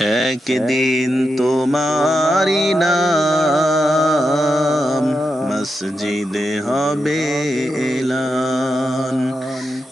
একদিন তোমারি নাম মসজিদে হবে এলান।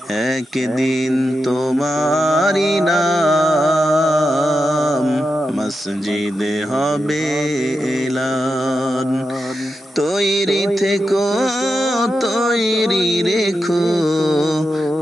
একদিন তোমারি নাম মসজিদে হবে এলান। তৈরি থেকো তৈরি রেখো।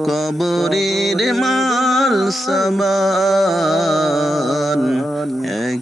কবরের মাল সামান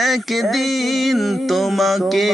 একদিন তোমাকে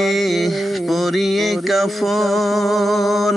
পরিয়ে কাফন।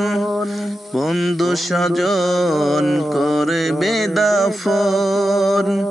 বন্ধু স্বজন করবে দাফন।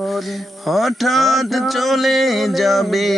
হঠাৎ চলে যাবে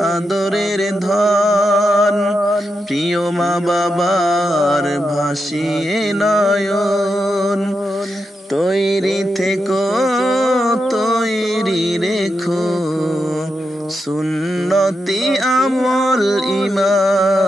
আদরের ধন। প্রিয় মা বাবার ভাসিয়ে নয়ন। তৈরি থেকো, তৈরি রেখো। সুন্নতি আমল ইমান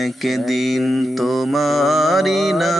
একদিন তোমারি নাম,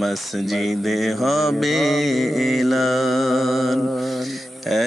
মসজিদে হবে এলান,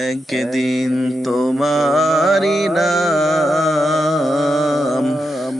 একদিন তোমারি নাম,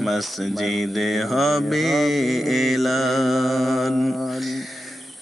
মসজিদে হবে এলান।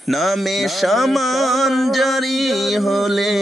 নামে সমান জারি হলে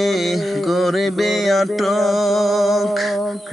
করবে আটক।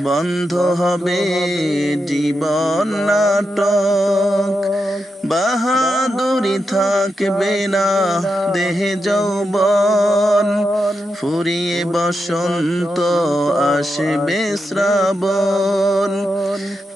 বন্ধ হবে জীবন নাটক। বাহাদুরি থাকবে না দেহে যৌবন। ফুরিয়ে বসন্ত আসবে শ্রাবণ।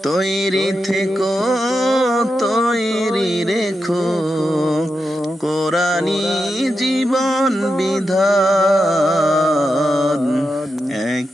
তৈরি থেকো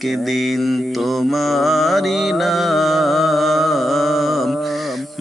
একদিন তোমারি নাম,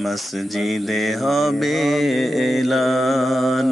মসজিদে হবে এলান।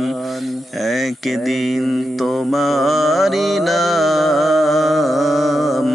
একদিন তোমারি নাম,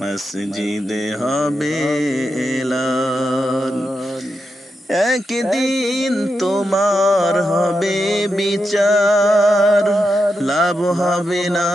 মসজিদে হবে এলান। একদিন তোমার হবে বিচার লাভ হবে না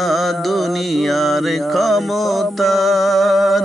দুনিয়ার ক্ষমতার।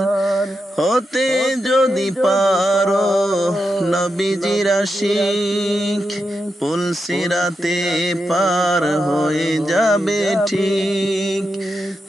হতে যদি পারো, নবীজির আশিক পুলসিরাতে পার হয়ে যাবে ঠিক।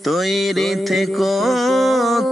তৈরি থেকো,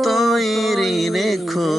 তৈরি রেখো,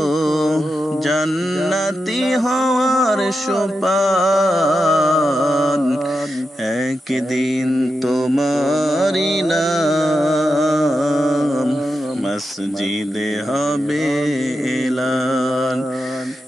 জান্নাতি হওয়ার সোপান। একদিন তোমারি নাম মসজিদে হবে এলান।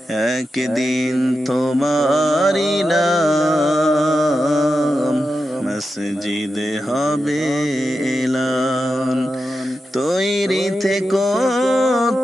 একদিন তোমারি নাম মসজিদে হবে এলান। তৈরি থেকো,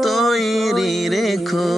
তৈরি রেখো,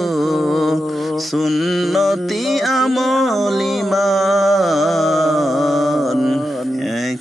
সুন্নতি আমলিমান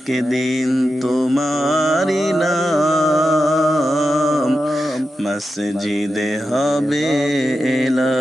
একদিন তোমারি নাম মসজিদে হবে এলা